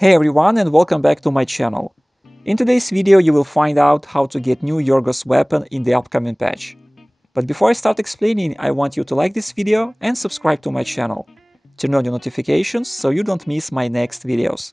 Hey everyone and welcome back to my channel. In today's video you will find out how to get new Yorgos weapon in the upcoming patch. But before I start explaining, I want you to like this video and subscribe to my channel. Turn on your notifications so you don't miss my next videos.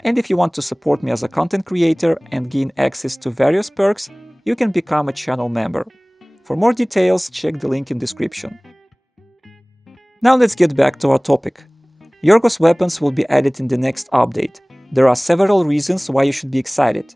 And if you want to support me as a content creator and gain access to various perks, you can become a channel member. For more details, check the link in description. Now let's get back to our topic. Yorgos weapons will be added in the next update. There are several reasons why you should be excited.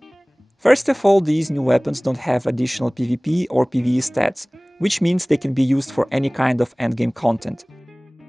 First of all, these new weapons don't have additional PvP or PvE stats, which means they can be used for any kind of endgame content.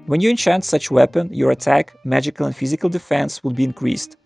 When you enchant such weapon, your attack, magical and physical defense will be increased.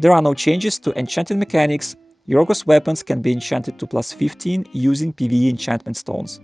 There are no changes to enchanted mechanics, Yorgos weapons can be enchanted to plus 15 using PvE enchantment stones.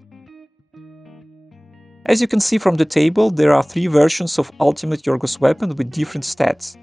As you can see from the table, there are three versions of Ultimate Yorgos weapon with different stats.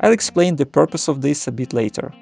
I'll explain the purpose of this a bit later.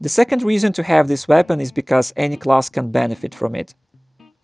The second reason to have this weapon is because any class can benefit from it.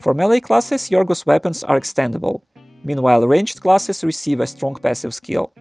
For melee classes, Yorgos weapons are extendable, meanwhile ranged classes receive a strong passive skill.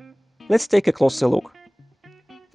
Let's take a closer look.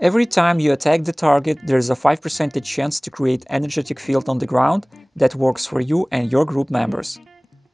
Every time you attack the target, there is a 5% chance to create energetic field on the ground that works for you and your group members.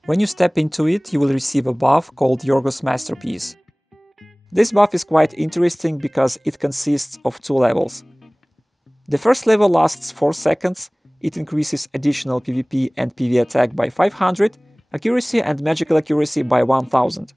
When you step into it, you will receive a buff called Yorgos Masterpiece. This buff is quite interesting because it consists of two levels. The first level lasts 4 seconds, it increases additional PvP and PvE attack by 500, accuracy and magical accuracy by 1000.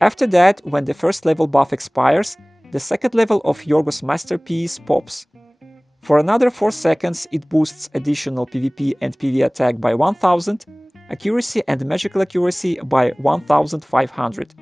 After that, when the first level buff expires, the second level of Yorgos Masterpiece pops. For another 4 seconds it boosts additional PvP and PvE attack by 1000, accuracy and magical accuracy by 1500.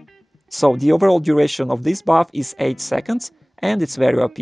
So the overall duration of this buff is 8 seconds and it's very OP.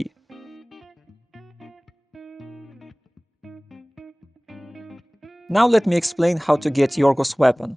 Now let me explain how to get Yorgos weapon.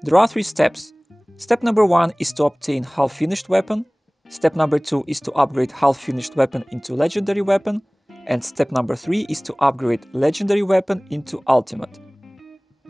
There are three steps. Step number 1 is to obtain half-finished weapon, Step number 2 is to upgrade half-finished weapon into legendary weapon, and step number 3 is to upgrade legendary weapon into ultimate.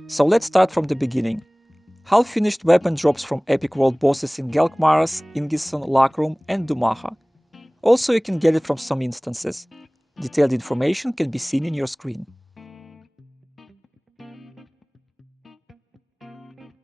So let's start from the beginning. Half-finished weapon drops from epic world bosses in Gelkmaros, Inggison, Lakrum and Dumaha. Also you can get it from some instances. Detailed information can be seen in your screen.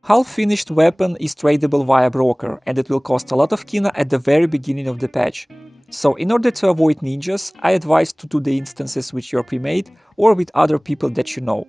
Half-finished weapon is tradable via broker, and it will cost a lot of kina at the very beginning of the patch. So in order to avoid ninjas, I advise to do the instances with your pre-made or with other people that you know.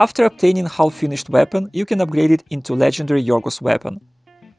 After obtaining half-finished weapon, you can upgrade it into legendary Yorgos weapon.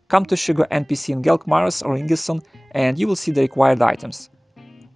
Come to Sugar NPC in Gelkmaros or Inggison and you will see the required items.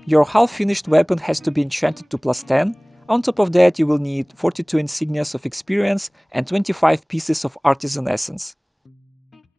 Your half-finished weapon has to be enchanted to plus 10, on top of that, you will need 42 insignias of experience and 25 pieces of artisan essence.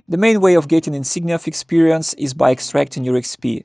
The main way of getting insignia of experience is by extracting your XP.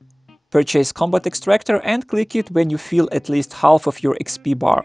Purchase Combat Extractor and click it when you fill at least half of your XP bar.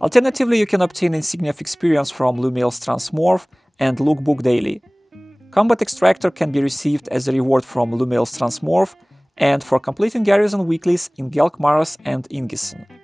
Alternatively, you can obtain insignia of experience from Lumiel's Transmorph and Lookbook Daily. Combat Extractor can be received as a reward from Lumiel's Transmorph and for completing Garrison weeklies in Gelkmaros and Inggison.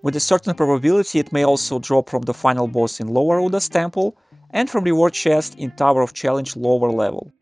With a certain probability it may also drop from the final boss in Lower Udas temple and from reward chest in Tower of Challenge lower level.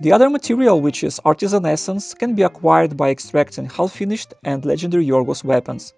The other material, which is Artisan Essence, can be acquired by extracting half-finished and legendary Yorgos weapons.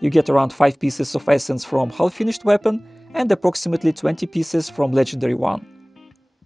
You get around 5 pieces of essence from half-finished weapon and approximately 20 pieces from legendary one.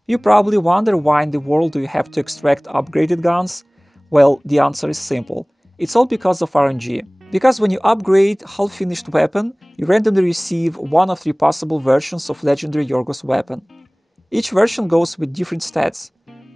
You probably wonder why in the world do you have to extract upgraded guns well, the answer is simple. It's all because of RNG. Because when you upgrade half-finished weapon, you randomly receive one of three possible versions of legendary Yorgos weapon. Each version goes with different stats.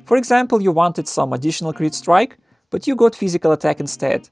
For example, you wanted some additional crit strike, but you got physical attack instead.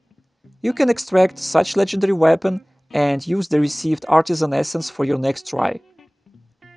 You can extract such legendary weapon and use the received artisan essence for your next try.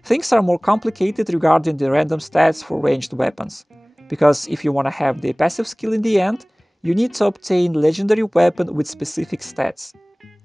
Things are more complicated regarding the random stats for ranged weapons because if you want to have the passive skill in the end, you need to obtain legendary weapon with specific stats.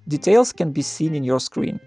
Details can be seen in your screen.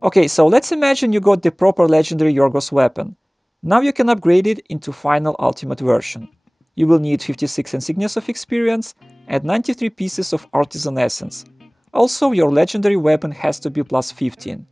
Okay, so let's imagine you got the proper legendary Yorgos weapon. Now you can upgrade it into final ultimate version. You will need 56 insignias of experience and 93 pieces of artisan essence. Also, your legendary weapon has to be plus 15.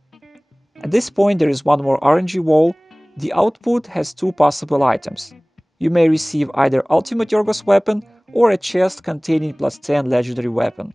At this point there is one more RNG wall. The output has two possible items. You may receive either Ultimate Yorgos weapon or a chest containing plus 10 legendary weapon.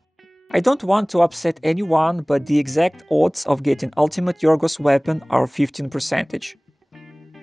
I don't want to upset anyone, but the exact odds of getting Ultimate Yorgos weapon are 15%.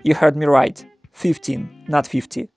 You heard me right, 15, not 50.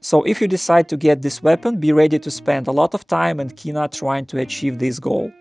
So if you decide to get this weapon, be ready to spend a lot of time and Kina trying to achieve this goal.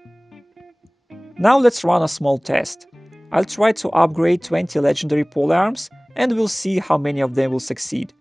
Now let's run a small test. I'll try to upgrade 20 legendary polearms and we'll see how many of them will succeed.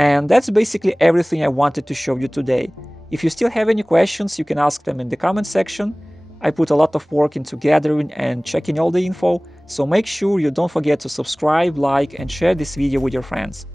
And that's basically everything I wanted to show you today. If you still have any questions, you can ask them in the comment section. I put a lot of work into gathering and checking all the info, so make sure you don't forget to subscribe, like and share this video with your friends.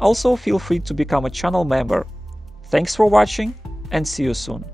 Also feel free to become a channel member. Thanks for watching and see you soon.